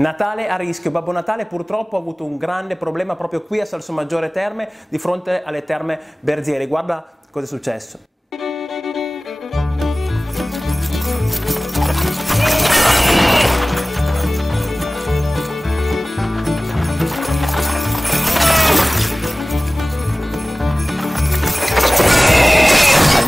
Natale a rischio, Babbo Natale purtroppo ha avuto un grande problema proprio qui a Salsomaggiore Terme di fronte alle terme Berzieri. Guarda cosa è successo.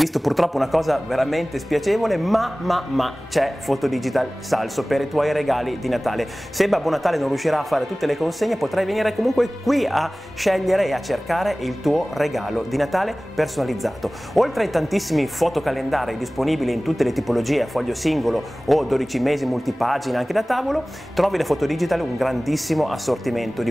Visto purtroppo una cosa veramente spiacevole, ma, ma, ma c'è Fotodigital Salso per i tuoi regali di Natale. Se Babbo Natale non riuscirà a fare tutte le consegne, potrai venire comunque qui a scegliere e a cercare il tuo regalo di Natale personalizzato. Oltre ai tantissimi fotocalendari disponibili in tutte le tipologie, a foglio singolo o 12 mesi multipagina anche da tavolo, trovi da Fotodigital un grandissimo assortimento di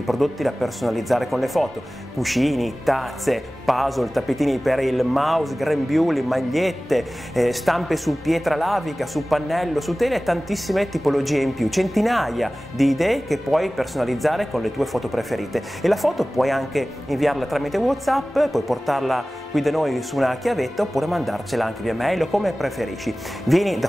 prodotti da personalizzare con le foto, cuscini, tazze, puzzle, tappetini per il mouse, grembiuli, magliette, eh, stampe su pietra lavica, su pannello, su tela e tantissime tipologie in più, centinaia di idee che puoi personalizzare con le tue foto preferite. E la foto puoi anche inviarla tramite WhatsApp, puoi portarla qui da noi su una chiavetta oppure mandarcela anche via mail come preferisci. Vieni da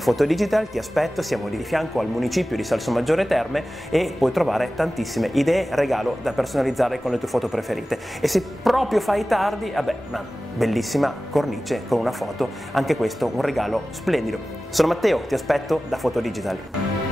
Fotodigital, ti aspetto, siamo di fianco al municipio di Salsomaggiore Terme e puoi trovare tantissime idee, regalo da personalizzare con le tue foto preferite. E se proprio fai tardi, vabbè, ma bellissima cornice con una foto, anche questo un regalo splendido. Sono Matteo, ti aspetto da Fotodigital.